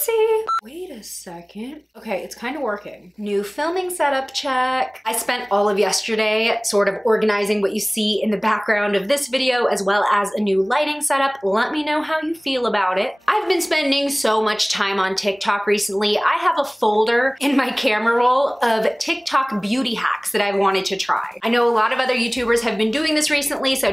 Whoopsie. Wait a second. Okay, it's kind of working. New filming setup check. I spent all of yesterday sort of organizing what you see in the background of this video as well as a new lighting setup. Let me know how you feel about it. I've been spending so much time on TikTok recently. I have a folder in my camera roll of TikTok beauty hacks that I've wanted to try. I know a lot of other YouTubers have been doing this recently, so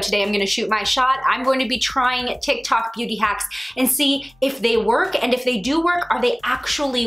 today I'm gonna shoot my shot. I'm going to be trying TikTok beauty hacks and see if they work and if they do work, are they actually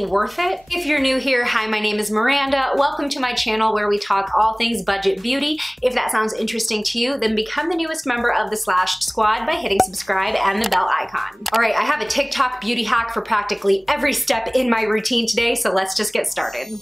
worth it? If you're new here, hi, my name is Miranda. Welcome to my channel where we talk all things budget beauty. If that sounds interesting to you, then become the newest member of the Slashed Squad by hitting subscribe and the bell icon. All right, I have a TikTok beauty hack for practically every step in my routine today, so let's just get started.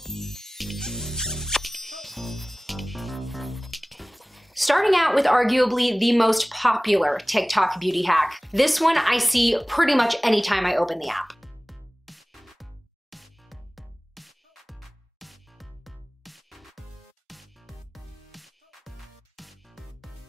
Starting out with arguably the most popular TikTok beauty hack. This one I see pretty much anytime I open the app.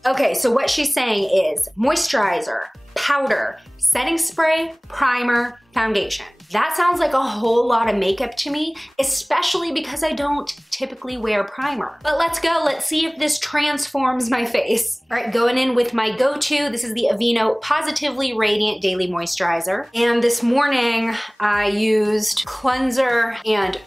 Okay, so what she's saying is moisturizer, powder, setting spray, primer, foundation. That sounds like a whole lot of makeup to me, especially because I don't typically wear primer. But let's go, let's see if this transforms my face. All right, going in with my go-to, this is the Aveeno Positively Radiant Daily Moisturizer. And this morning I used cleanser and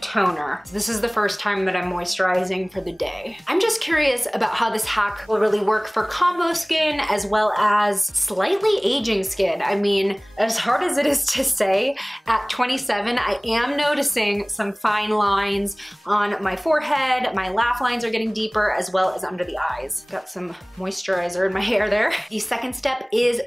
toner. This is the first time that I'm moisturizing for the day. I'm just curious about how this hack will really work for combo skin as well as slightly aging skin. I mean, as hard as it is to say, at 27, I am noticing some fine lines on my forehead. My laugh lines are getting deeper as well as under the eyes. Got some moisturizer in my hair there. The second step is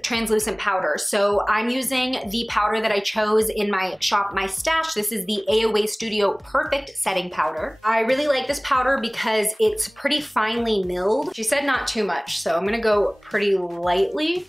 translucent powder. So I'm using the powder that I chose in my shop, My Stash. This is the AOA Studio Perfect Setting Powder. I really like this powder because it's pretty finely milled. She said not too much, so I'm gonna go pretty lightly.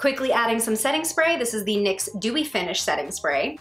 Quickly adding some setting spray. This is the NYX Dewy Finish Setting Spray.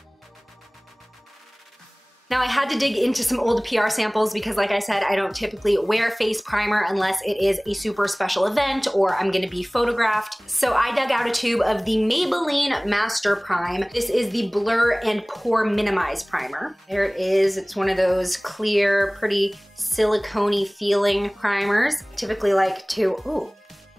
Now I had to dig into some old PR samples because like I said, I don't typically wear face primer unless it is a super special event or I'm gonna be photographed. So I dug out a tube of the Maybelline Master Prime. This is the Blur and Pore Minimize Primer. There it is, it's one of those clear, pretty silicone feeling primers. Typically like to, ooh,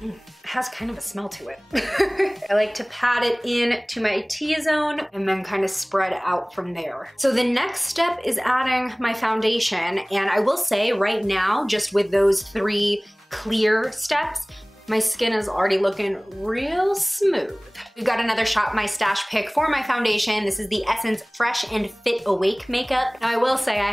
mm has kind of a smell to it. I like to pat it in to my T-zone and then kind of spread out from there. So the next step is adding my foundation. And I will say right now, just with those three clear steps, my skin is already looking real smooth. We've got another Shop My Stash pick for my foundation. This is the Essence Fresh and Fit Awake makeup. Now I will say I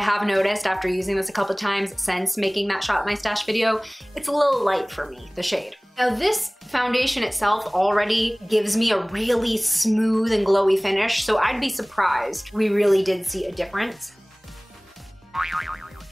have noticed after using this a couple times since making that Shop My Stash video, it's a little light for me, the shade. Now this foundation itself already gives me a really smooth and glowy finish, so I'd be surprised we really did see a difference.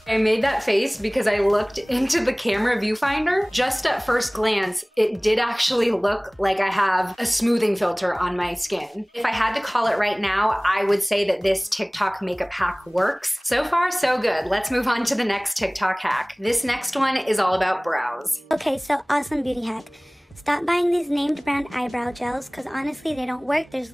I made that face because I looked into the camera viewfinder. Just at first glance, it did actually look like I have a smoothing filter on my skin. If I had to call it right now, I would say that this TikTok makeup hack works. So far, so good. Let's move on to the next TikTok hack. This next one is all about brows. Okay, so awesome beauty hack. Stop buying these named brand eyebrow gels because honestly they don't work, there's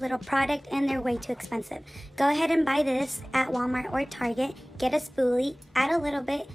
little product and they're way too expensive. Go ahead and buy this at Walmart or Target, get a spoolie, add a little bit,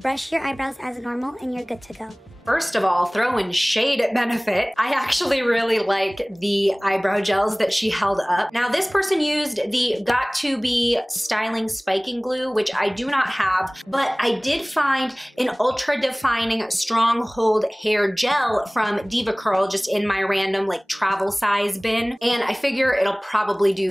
brush your eyebrows as normal and you're good to go. First of all, throwing shade at Benefit. I actually really like the eyebrow gels that she held up. Now this person used the Got2b Styling Spiking Glue, which I do not have, but I did find an ultra defining strong hold hair gel from DevaCurl just in my random like travel size bin. And I figure it'll probably do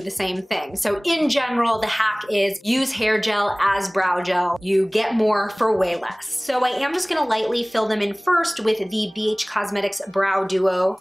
the same thing. So in general, the hack is use hair gel as brow gel. You get more for way less. So I am just gonna lightly fill them in first first with the BH Cosmetics Brow Duo.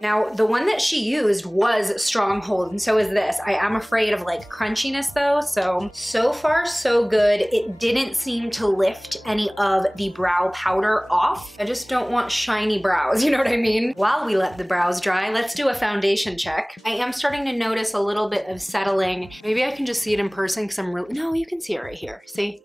Now, the one that she used was Stronghold, and so is this. I am afraid of like crunchiness though, so, so far so good. It didn't seem to lift any of the brow powder off. I just don't want shiny brows, you know what I mean? While we let the brows dry, let's do a foundation check. I am starting to notice a little bit of settling. Maybe I can just see it in person because I'm really, no, you can see it right here, see?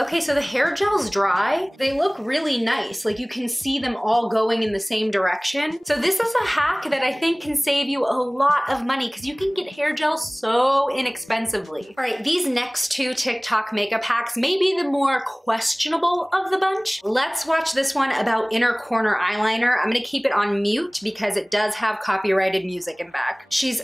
Okay, so the hair gel's dry. They look really nice. Like you can see them all going in the same direction. So this is a hack that I think can save you a lot of money because you can get hair gel so inexpensively. All right, these next two TikTok makeup hacks may be the more questionable of the bunch. Let's watch this one about inner corner eyeliner. I'm gonna keep it on mute because it does have copyrighted music in back. She's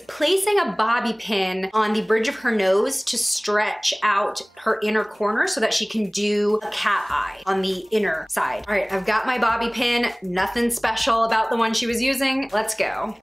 placing a bobby pin on the bridge of her nose to stretch out her inner corner so that she can do a cat eye on the inner side. All right, I've got my bobby pin. Nothing special about the one she was using. Let's go.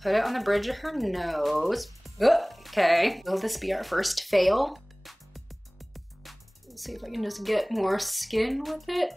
Put it on the bridge of her nose. Okay, will this be our first fail? Let's see if I can just get more skin with it.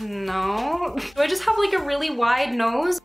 No. Do I just have like a really wide nose?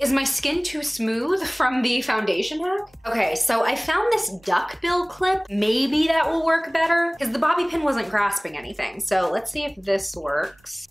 Is my skin too smooth from the foundation hack? Okay, so I found this duckbill clip. Maybe that will work better because the bobby pin wasn't grasping anything. So let's see if this works.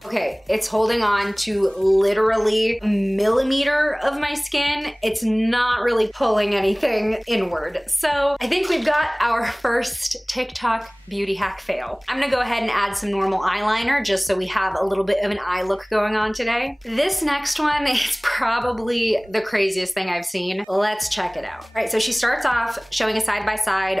Okay, it's holding on to literally a millimeter of my skin. It's not really pulling anything inward. So I think we've got our first TikTok beauty hack fail. I'm gonna go ahead and add some normal eyeliner just so we have a little bit of an eye look going on today. This next one is probably the craziest thing I've seen. Let's check it out. All right, so she starts off showing a side by side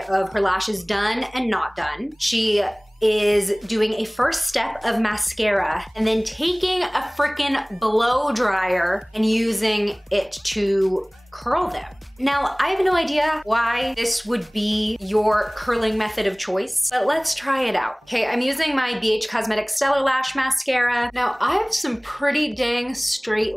of her lashes done and not done. She is doing a first step of mascara and then taking a freaking blow dryer and using it to curl them. Now, I have no idea why this would be your curling method of choice, but let's try it out. Okay, I'm using my BH Cosmetics Stellar Lash Mascara. Now, I have some pretty dang straight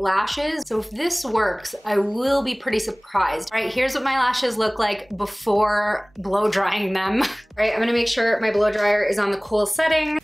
lashes, so if this works, I will be pretty surprised. All right, here's what my lashes look like before blow drying them. All right, I'm gonna make sure my blow dryer is on the cool setting.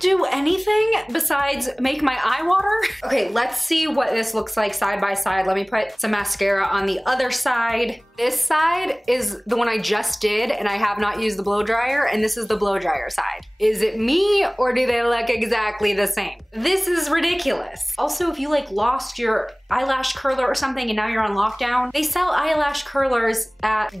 Do anything besides make my eye water? Okay, let's see what this looks like side by side. Let me put some mascara on the other side. This side is the one I just did and I have not used the blow dryer and this is the blow dryer side. Is it me or do they look exactly the same? This is ridiculous. Also, if you like lost your eyelash curler or something and now you're on lockdown, they sell eyelash curlers at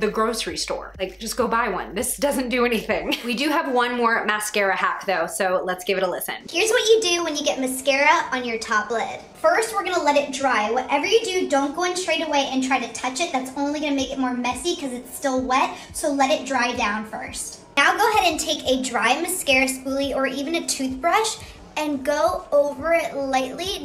the grocery store. Like just go buy one. This doesn't do anything. We do have one more mascara hack though, so let's give it a listen. Here's what you do when you get mascara on your top lid. First, we're gonna let it dry. Whatever you do, don't go in straight away and try to touch it. That's only gonna make it more messy because it's still wet, so let it dry down first. Now go ahead and take a dry mascara spoolie or even a toothbrush and go over it lightly,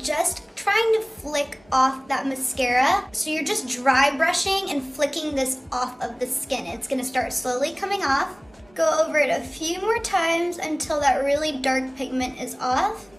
just trying to flick off that mascara. So you're just dry brushing and flicking this off of the skin. It's gonna start slowly coming off. Go over it a few more times until that really dark pigment is off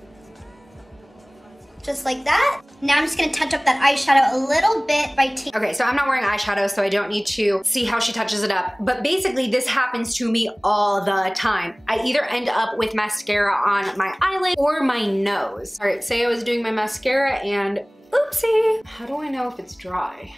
just like that. Now I'm just gonna touch up that eyeshadow a little bit by taking- Okay, so I'm not wearing eyeshadow, so I don't need to see how she touches it up. But basically, this happens to me all the time. I either end up with mascara on my eyelid or my nose. All right, say I was doing my mascara and oopsie. How do I know if it's dry?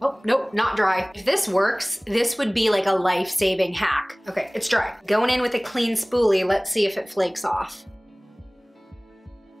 Oh, nope, not dry. If this works, this would be like a life-saving hack. Okay, it's dry. Going in with a clean spoolie, let's see if it flakes off.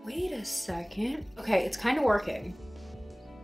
Wait a second. Okay, it's kind of working.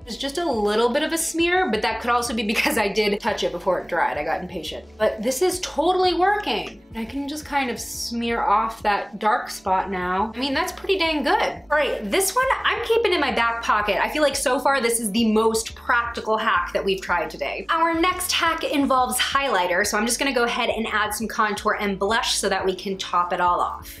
There's just a little bit of a smear, but that could also be because I did touch it before it dried. I got impatient. But this is totally working. I can just kind of smear off that dark spot now. I mean, that's pretty dang good. All right, this one I'm keeping in my back pocket. I feel like so far this is the most practical hack that we've tried today. Our next hack involves highlighter, so I'm just gonna go ahead and add some contour and blush so that we can top it all off.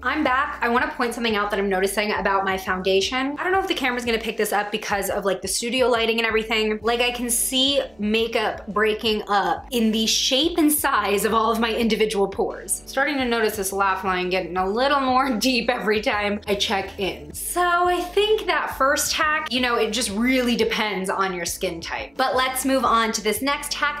I'm back. I wanna point something out that I'm noticing about my foundation. I don't know if the camera's gonna pick this up because of like the studio lighting and everything. Like I can see makeup breaking up in the shape and size of all of my individual pores. Starting to notice this laugh line getting a little more deep every time I check in. So I think that first hack, you know, it just really depends on your skin type. But let's move on to this next hack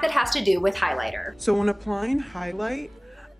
that has to do with highlighter. So when applying highlight,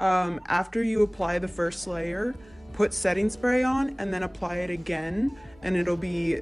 um, after you apply the first layer, put setting spray on and then apply it again and it'll be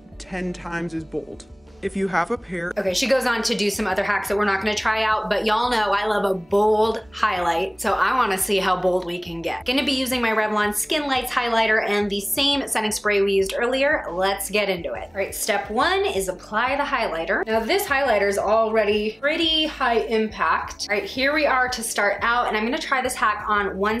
10 times as bold. If you have a pair. Okay, she goes on to do some other hacks that we're not gonna try out, but y'all know I love a bold highlight, so I wanna see how bold we can get. Gonna be using my Revlon Skinlights highlighter and the same setting spray we used earlier. Let's get into it. All right, step one is apply the highlighter. Now this highlighter is already pretty high impact. All right, here we are to start out, and I'm gonna try this hack on one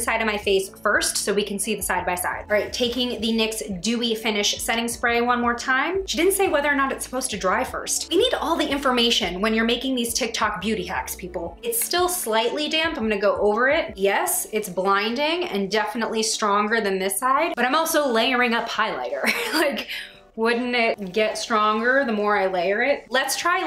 side of my face first so we can see the side by side. All right, taking the NYX Dewy Finish setting spray one more time. She didn't say whether or not it's supposed to dry first. We need all the information when you're making these TikTok beauty hacks, people. It's still slightly damp. I'm gonna go over it. Yes, it's blinding and definitely stronger than this side, but I'm also layering up highlighter. like, wouldn't it get stronger the more I layer it? Let's try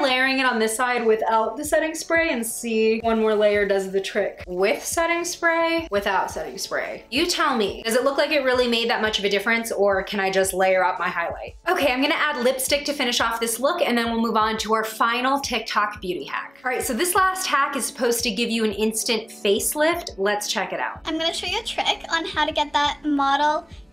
layering it on this side without the setting spray and see one more layer does the trick. With setting spray, without setting spray. You tell me, does it look like it really made that much of a difference or can I just layer up my highlight? Okay, I'm gonna add lipstick to finish off this look and then we'll move on to our final TikTok beauty hack. All right, so this last hack is supposed to give you an instant facelift. Let's check it out. I'm gonna show you a trick on how to get that model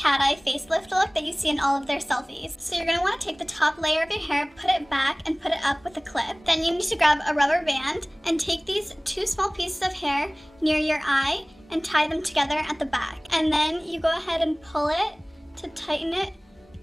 cat eye facelift look that you see in all of their selfies. So you're gonna wanna take the top layer of your hair, put it back, and put it up with a clip. Then you need to grab a rubber band and take these two small pieces of hair near your eye and tie them together at the back. And then you go ahead and pull it to tighten it.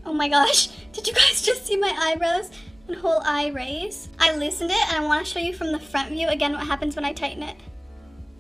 Oh my gosh, did you guys just see my eyebrows? and whole eye raise. I loosened it and I want to show you from the front view again what happens when I tighten it.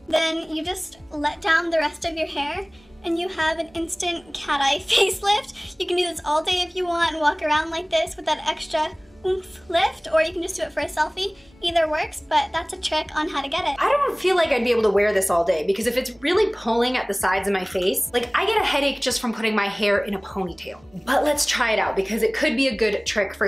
Then you just let down the rest of your hair and you have an instant cat eye facelift. You can do this all day if you want and walk around like this with that extra oomph lift, or you can just do it for a selfie. Either works, but that's a trick on how to get it. I don't feel like I'd be able to wear this all day because if it's really pulling at the sides of my face, like I get a headache just from putting my hair in a ponytail. But let's try it out because it could be a good trick for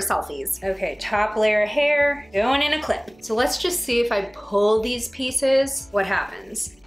selfies. Okay, top layer of hair, going in a clip. So let's just see if I pull these pieces, what happens.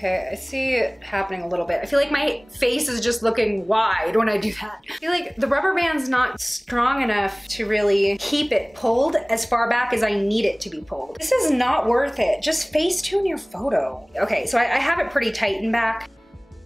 Okay, I see it happening a little bit. I feel like my face is just looking wide when I do that. I feel like the rubber band's not strong enough to really keep it pulled as far back as I need it to be pulled. This is not worth it. Just face tune your photo. Okay, so I, I have it pretty tight and back.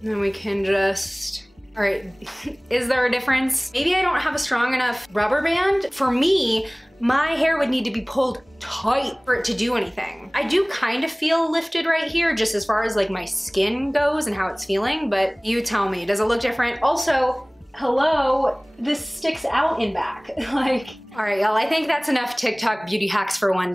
And then we can just all right, is there a difference? Maybe I don't have a strong enough rubber band. For me, my hair would need to be pulled tight for it to do anything. I do kind of feel lifted right here just as far as like my skin goes and how it's feeling, but you tell me, does it look different? Also, hello, this sticks out in back. like, all right, y'all, I think that's enough TikTok beauty hacks for one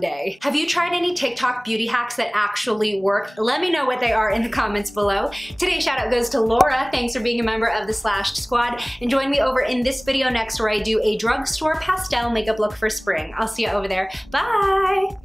day. Have you tried any TikTok beauty hacks that actually work? Let me know what they are in the comments below. Today's shout out goes to Laura. Thanks for being a member of the Slashed Squad. And join me over in this video next where I do a drugstore pastel makeup look for spring. I'll see you over there. Bye!